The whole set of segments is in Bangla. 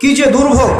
কি যে দুর্ভোগ,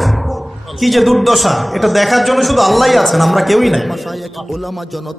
কি যে দুর্দশা, এটা দেখার জন্য শুধু আল্লাহই আছেন, আমরা কেউই নাই।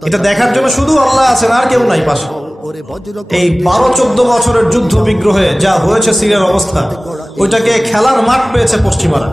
এটা দেখার জন্য শুধু আল্লাহ আছেন, আর কেউ নাই পাশে। এই বারো চোদ্দ বছরের যুদ্ধ বিগ্রহে যা হয়েছে সিরিয়ার অবস্থা, ওইটাকে খেলার মাঠ পেয়েছে পশ্চিমারা।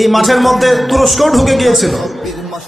এই মাঠের মধ্যে তুরস্কও ঢুকে গিয়েছিল।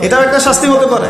এটাও একটা শাস্তি হতে পারে।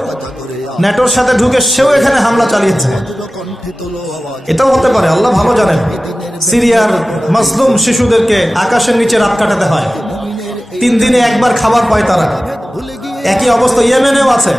নেটোর সাথে ঢুকে সেও এখানে হামলা চালিয়েছে। এটাও হতে পারে, আল্লাহ ভালো জানেন। সিরিয়ার মাসলুম শিশুদেরকে আকাশের নিচে রাত কাটাতে হয়। তিন দিনে একবার খাবার পায় তারা। একই অবস্থা ইয়েমেনেও আছে।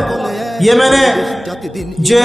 ইয়েমেনে যে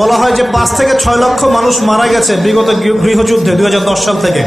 বলা হয় যে পাঁচ থেকে ছয় লক্ষ মানুষ মারা গেছে বিগত গৃহযুদ্ধে দুই হাজার দশ সাল থেকে।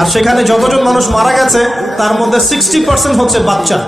আর সেখানে যতজন মানুষ মারা গেছে, তার মধ্যে সিক্সটি পার্সেন্ট হচ্ছে বাচ্চা।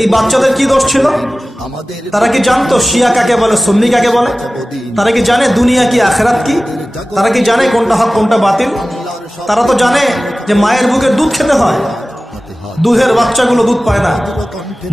এই বাচ্চাদের কি দোষ ছিল? তারা কি জানতো শিয়া কাকে বলে, সুন্নি কাকে বলে? তারা কি জানে দুনিয়া কি, আখেরাত কি? তারা কি জানে কোনটা হক, কোনটা বাতিল? তারা তো জানে যে মায়ের বুকের দুধ খেতে হয়। দুধের বাচ্চাগুলো দুধ পায় না।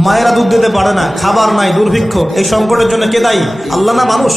মায়েরা দুধ দিতে পারে না। খাবার নাই, দুর্ভিক্ষ। এই সংকটের জন্য কে দায়ী? আল্লাহ না মানুষ?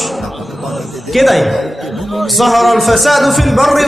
কে দায়ী? জহর আল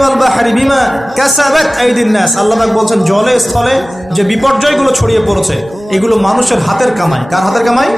ওয়াল বাহরি বিমা কাসাবাত আইদিন নাস আল্লাহ পাক জলে, স্থলে যে বিপর্যয়গুলো ছড়িয়ে পড়েছে, এগুলো মানুষের হাতের কামাই। কার হাতের কামাই?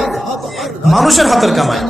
মানুষের হাতের কামাই।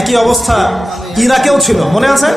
একই অবস্থা ইরাকেও ছিল। মনে আছে?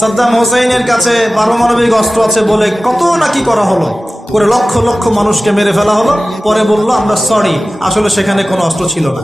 সাদ্দাম হোসাইনের কাছে পারমাণবিক অস্ত্র আছে বলে কত নাকি করা হলো? করে লক্ষ লক্ষ মানুষকে মেরে ফেলা হলো। পরে বলল, আমরা সরি আসলে সেখানে কোনো অস্ত্র ছিল না।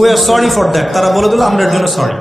We are sorry for that তারা বলে দিল, আমরা জন্য সরি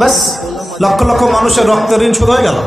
ব্যাস, লক্ষ লক্ষ মানুষের রক্ত ঋণ শোধ হয়ে গেল।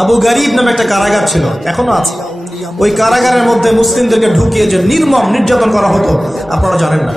আবু গরিব নামে একটা কারাগার ছিল, এখনও আছে। ওই কারাগারের মধ্যে মুসলিমদেরকে ঢুকিয়ে যে নির্মম নির্যাতন করা হতো, আপনারা জানেন না।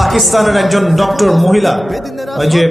পাকিস্তানের একজন ডক্টর মহিলা, ওই যে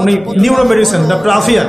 উনি নিউরো মেডিসিন ডক্টর আফিয়া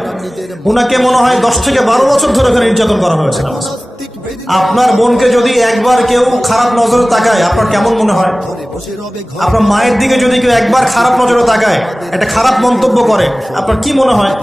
ওনাকে মনে হয় দশ থেকে বারো বছর ধরে ওখানে নির্যাতন করা হয়েছে আপনার বোনকে যদি একবার কেউ খারাপ নজরে তাকায়, আপনার কেমন মনে হয়? আপনার মায়ের দিকে যদি কেউ একবার খারাপ নজরে তাকায়, একটা খারাপ মন্তব্য করে, আপনার কি মনে হয়?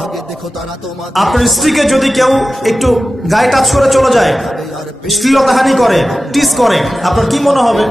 আপনার স্ত্রীকে যদি কেউ একটু গায়ে টাচ করে চলে যায়, শ্লীলতাহানি করে, টিস করে, আপনার কি মনে হবে?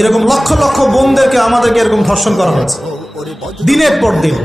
এরকম লক্ষ লক্ষ বোনদেরকে আমাদেরকে এরকম ধর্ষণ করা হয়েছে। দিনের পর দিন,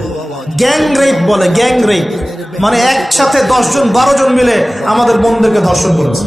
গ্যাং রেপ বলে, গ্যাং রেপ। মানে একসাথে দশজন, বারো জন মিলে আমাদের বোনদেরকে ধর্ষণ করেছে।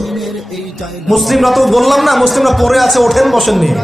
মুসলিমরা তো বললাম না, মুসলিমরা পড়ে আছে, ওঠেন বসেন নিয়ে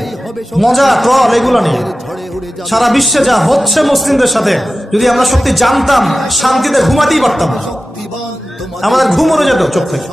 মজা ট্রল এগুলো নিয়ে। সারা বিশ্বে যা হচ্ছে মুসলিমদের সাথে, যদি আমরা সত্যি জানতাম, শান্তিতে ঘুমাতেই পারতাম। আমাদের ঘুম যেত চোখ থেকে।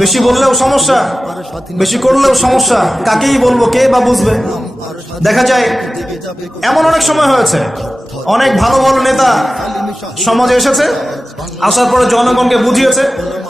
বেশি বললেও সমস্যা, বেশি করলেও সমস্যা, কাকেই বলব, কে বা বুঝবে? দেখা যায়, এমন অনেক সময় হয়েছে, অনেক ভালো ভালো নেতা সমাজে এসেছে আসার পরে জনগণকে বুঝিয়েছে।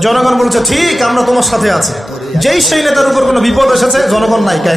জনগণ বলেছে, ঠিক, আমরা তোমার সাথে আছি। যেই সেই নেতার উপর কোনো বিপদ এসেছে, জনগণ নাই কে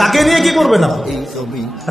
কাকে নিয়ে কি করবে না?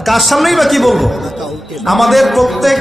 কার সামনেই বা কি বলব? আমাদের প্রত্যেক,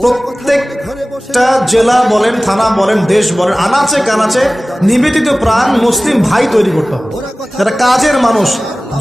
প্রত্যেকটা জেলা বলেন, থানা বলেন, দেশ বলেন, আনাচে কানাচে নিবেদিত প্রাণ মুসলিম ভাই তৈরি করতে হবে। যারা কাজের মানুষ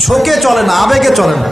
ঝোঁকে চলে না, আবেগে চলে না।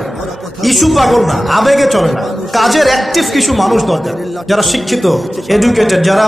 ইস্যু পাগল না, আবেগে চলে না। কাজের অ্যাক্টিভ কিছু মানুষ দরকার। যারা শিক্ষিত এডুকেটেড যারা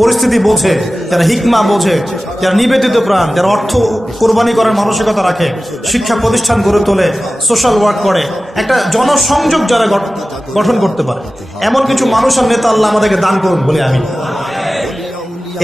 পরিস্থিতি বোঝে, যারা হিকমা বোঝে, যারা নিবেদিত প্রাণ, যারা অর্থ কোরবানি করার মানসিকতা রাখে, শিক্ষা প্রতিষ্ঠান গড়ে তোলে সোশ্যাল ওয়ার্ক করে, একটা জনসংযোগ যারা গঠন করতে পারে। এমন কিছু মানুষ আর নেতা আল্লাহ আমাদেরকে দান করুন বলে আমি।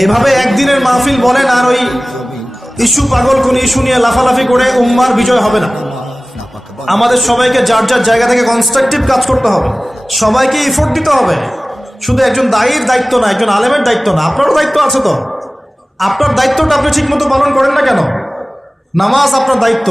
এভাবে একদিনের মাহফিল বলেন আর ওই ইস্যু পাগল কোন ইস্যু নিয়ে লাফালাফি করে উম্মার বিজয় হবে না। আমাদের সবাইকে যার যার জায়গা থেকে কনস্ট্রাকটিভ কাজ করতে হবে। সবাইকে ইফোর্ট দিতে হবে। শুধু একজন দায়ীর দায়িত্ব না, একজন আলেমের দায়িত্ব না, আপনারও দায়িত্ব আছে তো। আপনার দায়িত্বটা আপনি ঠিকমতো পালন করেন না কেন? নামাজ আপনার দায়িত্ব।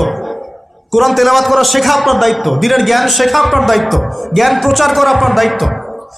কোরআন তেলাবাত করা শেখা আপনার দায়িত্ব। দিনের জ্ঞান শেখা আপনার দায়িত্ব। জ্ঞান প্রচার করা আপনার দায়িত্ব।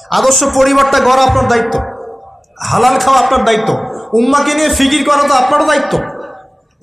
আদর্শ পরিবারটা গড়া আপনার দায়িত্ব। হালাল খাওয়া আপনার দায়িত্ব। উম্মাকে নিয়ে ফিকির করা তো আপনারও দায়িত্ব।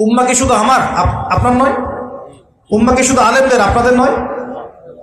উম্মা কি শুধু আমার? আপ- আপনার নয়? উম্মা কি শুধু আলেমদের, আপনাদের নয়?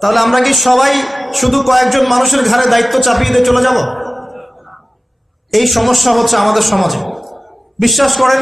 তাহলে আমরা কি সবাই শুধু কয়েকজন মানুষের ঘাড়ে দায়িত্ব চাপিয়ে দিয়ে চলে যাব? এই সমস্যা হচ্ছে আমাদের সমাজে। বিশ্বাস করেন,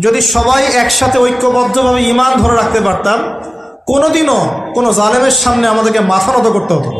যদি সবাই একসাথে ঐক্যবদ্ধভাবে ইমান ধরে রাখতে পারতাম, কোনোদিনও কোনো জালেমের সামনে আমাদেরকে মাথা নত করতে হতো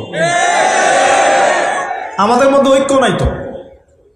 আমাদের মধ্যে ঐক্য নাই তো।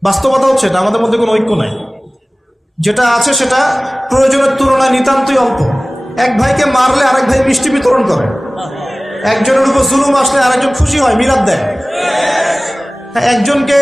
বাস্তবতা হচ্ছে এটা, আমাদের মধ্যে কোনো ঐক্য নাই। যেটা আছে সেটা প্রয়োজনের তুলনায় নিতান্তই অল্প। এক ভাইকে মারলে আরেক ভাই মিষ্টি বিতরণ করে। একজনের উপর জুলুম আসলে আরেকজন খুশি হয়, মিলাদ দেয়। একজনকে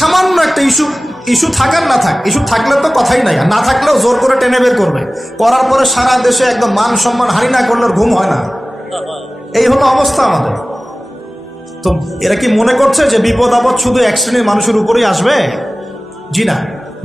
সামান্য একটা ইস্যু ইস্যু থাকার না থাক, ইস্যু থাকলে তো কথাই নাই। আর না থাকলেও জোর করে টেনে বের করবে। করার পরে সারা দেশে একদম মান সম্মান হানি না করলে ঘুম হয় না। এই হলো অবস্থা আমাদের। তো এরা কি মনে করছে যে বিপদ আপদ শুধু এক শ্রেণির মানুষের উপরেই আসবে? জি না।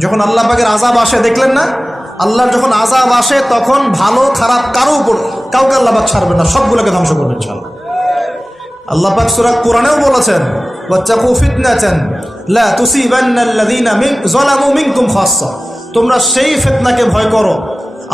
যখন আল্লাহ পাকের আজাব আসে, দেখলেন না? আল্লাহর যখন আজাব আসে, তখন ভালো, খারাপ কারও উপর কাউকে আল্লাহ পাক ছাড়বেন না, সবগুলোকে ধ্বংস করবেন ইনশাআল্লাহ। আল্লাহ পাক সূরা কোরআনেও বলেছেন তুসিবান্নাল্লাযীনা মিন, যালামু মিনকুম খাসসা তোমরা সেই ফিতনাকে ভয় করো,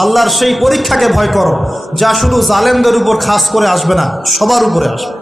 আল্লাহর সেই পরীক্ষাকে ভয় করো, যা শুধু জালেমদের উপর খাস করে আসবে না, সবার উপরে আসবে।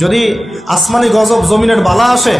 যদি আসমানি গজব জমিনের বালা আসে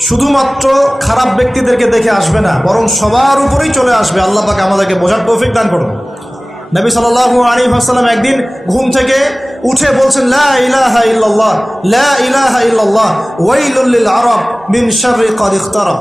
শুধুমাত্র খারাপ ব্যক্তিদেরকে দেখে আসবে না, বরং সবার উপরেই চলে আসবে। আল্লাহ পাকে আমাদেরকে বোঝার তৌফিক দান করুন। নবী সাল্লাল্লাহু আলাইহি ওয়াসাল্লাম একদিন ঘুম থেকে উঠে বলছেন, লা ইলাহা ইল্লাল্লাহ, লা ইলাহা ইল্লাল্লাহ, ওয়াইলুল লিল আরব মিন শাররি ক্বাদ ইখতারাব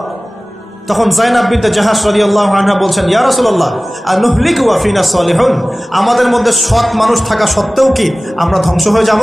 তখন জাইনাব বিনতে জাহাজ রাদিয়াল্লাহু আনহা বলছেন, ইয়া রাসূলুল্লাহ আনুহলিকু ওয়া ফিনা সালিহুন? আমাদের মধ্যে সৎ মানুষ থাকা সত্ত্বেও কি আমরা ধ্বংস হয়ে যাব?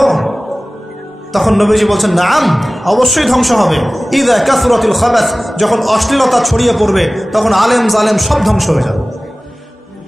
তখন নবীজি বলছেন, নাম অবশ্যই ধ্বংস হবে। ইদা কাসরাতুল খাবাস, যখন অশ্লীলতা ছড়িয়ে পড়বে, তখন আলেম জালেম সব ধ্বংস হয়ে যাবে।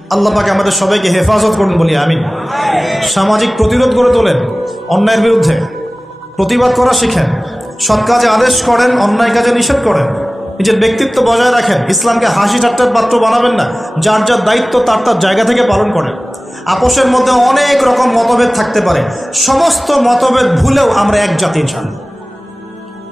আল্লাহ পাকে আমাদের সবাইকে হেফাজত করুন বলি আমি সামাজিক প্রতিরোধ গড়ে তোলেন অন্যায়ের বিরুদ্ধে। প্রতিবাদ করা শিখেন। সৎ কাজে আদেশ করেন, অন্যায় কাজে নিষেধ করেন। নিজের ব্যক্তিত্ব বজায় রাখেন। ইসলামকে হাসি ঠাট্টার পাত্র বানাবেন না। যার যার দায়িত্ব তার তার জায়গা থেকে পালন করেন। আপোষের মধ্যে অনেক রকম মতভেদ থাকতে পারে। সমস্ত মতভেদ ভুলেও আমরা এক জাতি ইনশাল্লাহ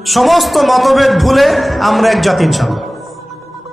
সমস্ত মতভেদ ভুলে আমরা এক জাতি ইনশাল্লাহ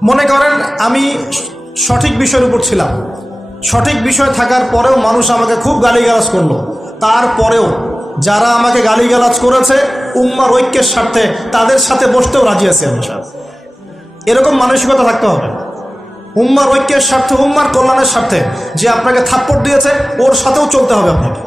মনে করেন, আমি সঠিক বিষয়ের উপর ছিলাম। সঠিক বিষয় থাকার পরেও মানুষ আমাকে খুব গালিগালাজ করল। তারপরেও যারা আমাকে গালিগালাজ করেছে, উম্মার ঐক্যের স্বার্থে তাদের সাথে বসতেও রাজি আছি আমি এরকম মানসিকতা থাকতে হবে। উম্মার ঐক্যের স্বার্থে, উম্মার কল্যাণের স্বার্থে যে আপনাকে থাপ্পড় দিয়েছে, ওর সাথেও চলতে হবে আপনাকে।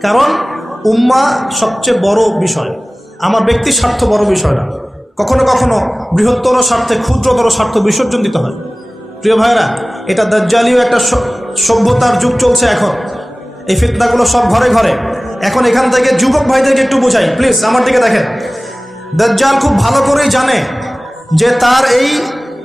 কারণ উম্মা সবচেয়ে বড় বিষয়। আমার ব্যক্তির স্বার্থ বড় বিষয় না। কখনো কখনো বৃহত্তর স্বার্থে, ক্ষুদ্রতর স্বার্থ বিসর্জন দিতে হয়। প্রিয় ভাইরা এটা দাজ্জালীয় একটা সভ্যতার যুগ চলছে এখন। এই ফিতনাগুলো সব ঘরে ঘরে। এখন এখান থেকে যুবক ভাইদেরকে একটু বোঝাই। প্লিজ, আমার দিকে দেখেন। দাজ্জাল খুব ভালো করেই জানে যে তার এই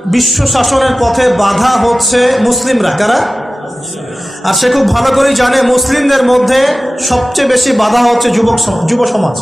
বিশ্ব শাসনের পথে বাধা হচ্ছে মুসলিমরা। কারা? আর সে খুব ভালো করেই জানে মুসলিমদের মধ্যে সবচেয়ে বেশি বাধা হচ্ছে যুবক যুব সমাজ।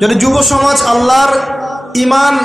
যদি যুব সমাজ আল্লাহর ইমান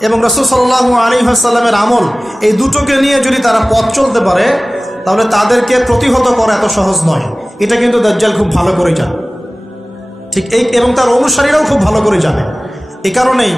এবং রসুল সাল্লাহ আলী সাল্লামের আমল এই দুটোকে নিয়ে যদি তারা পথ চলতে পারে, তাহলে তাদেরকে প্রতিহত করা এত সহজ নয়। এটা কিন্তু দাজ্জাল খুব ভালো করে জানে। ঠিক এই এবং তার অনুসারীরাও খুব ভালো করে জানে। এ কারণেই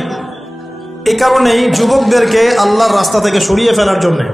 এ কারণেই যুবকদেরকে আল্লাহর রাস্তা থেকে সরিয়ে ফেলার জন্যে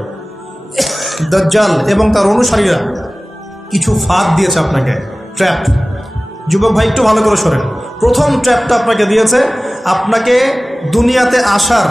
দাজ্জাল এবং তার অনুসারীরা কিছু ফাঁদ দিয়েছে আপনাকে। ট্র্যাপ। যুবক ভাই, একটু ভালো করে শোনেন। প্রথম ট্র্যাপটা আপনাকে দিয়েছে, আপনাকে দুনিয়াতে আসার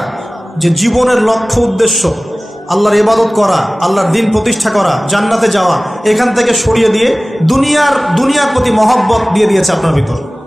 যে জীবনের লক্ষ্য উদ্দেশ্য, আল্লাহর ইবাদত করা, আল্লাহর দিন প্রতিষ্ঠা করা, জান্নাতে যাওয়া, এখান থেকে সরিয়ে দিয়ে দুনিয়ার দুনিয়ার প্রতি মহব্বত দিয়ে দিয়েছে আপনার ভিতর।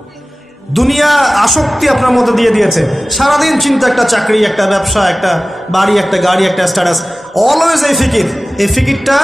দুনিয়া আসক্তি আপনার মধ্যে দিয়ে দিয়েছে। সারাদিন চিন্তা, একটা চাকরি, একটা ব্যবসা, একটা বাড়ি, একটা গাড়ি, একটা স্ট্যাটাস অলওয়েজ এই ফিকির। এই ফিকিরটা,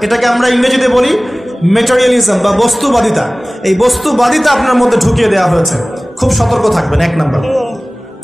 এটাকে আমরা ইংরেজিতে বলি মেটেরিয়ালিজম বা বস্তুবাদিতা। এই বস্তুবাদিতা আপনার মধ্যে ঢুকিয়ে দেওয়া হয়েছে। খুব সতর্ক থাকবেন, এক নাম্বার।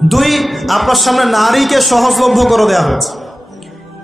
দুই, আপনার সামনে নারীকে সহজলভ্য করে দেওয়া হয়েছে।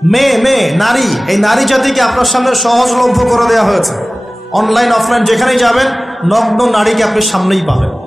মেয়ে মেয়ে, নারী, এই নারী জাতিকে আপনার সামনে সহজলভ্য করে দেওয়া হয়েছে। অনলাইন অফলাইন যেখানেই যাবেন, নগ্ন নারীকে আপনি সামনেই পাবেন।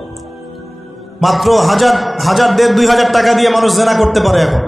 মাত্র হাজার হাজার দেড় দুই হাজার টাকা দিয়ে মানুষ জেনা করতে পারে এখন।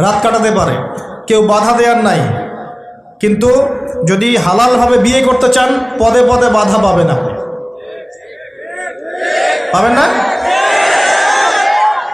রাত কাটাতে পারে। কেউ বাধা দেওয়ার নাই। কিন্তু যদি হালালভাবে বিয়ে করতে চান, পদে পদে বাধা পাবেন আপনি। পাবেন না?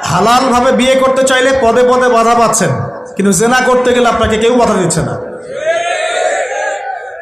হালালভাবে বিয়ে করতে চাইলে পদে পদে বাধা পাচ্ছেন। কিন্তু জেনা করতে গেলে আপনাকে কেউ বাধা দিচ্ছে না।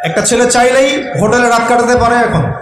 একটা ছেলে চাইলেই হোটেলে রাত কাটাতে পারে এখন।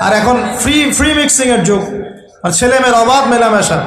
আর এখন ফ্রি ফ্রি মিক্সিং এর যুগ। আর ছেলে মেয়ের অবাধ মেলামেশা।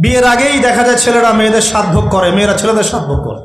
বিয়ের আগেই দেখা যায় ছেলেরা মেয়েদের স্বাদ ভোগ করে, মেয়েরা ছেলেদের স্বাদ ভোগ করে।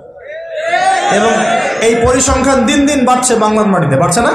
এবং এই পরিসংখ্যান দিন দিন বাড়ছে বাংলার মাটিতে বাড়ছে না?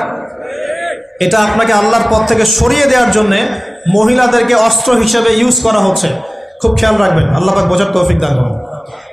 এটা আপনাকে আল্লাহর পথ থেকে সরিয়ে দেওয়ার জন্যে মহিলাদেরকে অস্ত্র হিসেবে ইউজ করা হচ্ছে। খুব খেয়াল রাখবেন, আল্লাহ পাক বোঝার তৌফিক দান করুন।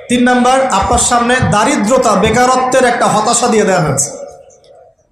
তিন নাম্বার, আপনার সামনে দারিদ্রতা, বেকারত্বের একটা হতাশা দিয়ে দেওয়া হয়েছে।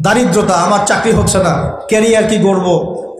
দারিদ্রতা, আমার চাকরি হচ্ছে না ক্যারিয়ার কি গড়ব?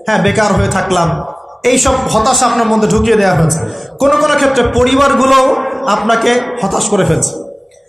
হ্যাঁ বেকার হয়ে থাকলাম। এইসব হতাশা আপনার মধ্যে ঢুকিয়ে দেওয়া হয়েছে। কোনো কোনো ক্ষেত্রে পরিবারগুলোও আপনাকে হতাশ করে ফেলছে।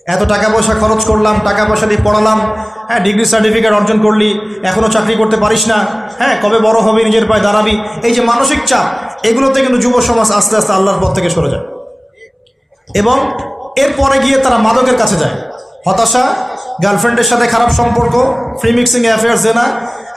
এত টাকা পয়সা খরচ করলাম, টাকা পয়সা দিয়ে পড়ালাম হ্যাঁ ডিগ্রি সার্টিফিকেট অর্জন করলি এখনও চাকরি করতে পারিস না হ্যাঁ কবে বড় হবে, নিজের পায়ে দাঁড়াবি, এই যে মানসিক চাপ, এগুলোতে কিন্তু যুব সমাজ আস্তে আস্তে আল্লাহর পথ থেকে সরে যায়। এবং এরপরে গিয়ে তারা মাদকের কাছে যায়। হতাশা গার্লফ্রেন্ডের সাথে খারাপ সম্পর্ক ফ্রি মিক্সিং অ্যাফেয়ার্স দেনা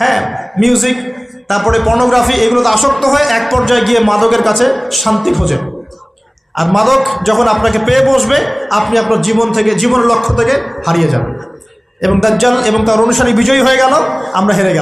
হ্যাঁ মিউজিক তারপরে পর্নোগ্রাফি এগুলোতে আসক্ত হয়ে এক পর্যায়ে গিয়ে মাদকের কাছে শান্তি খোঁজে। আর মাদক যখন আপনাকে পেয়ে বসবে, আপনি আপনার জীবন থেকে, জীবনের লক্ষ্য থেকে হারিয়ে যাবেন। এবং দাজ্জাল এবং তার অনুসারী বিজয়ী হয়ে গেল, আমরা হেরে গেলাম।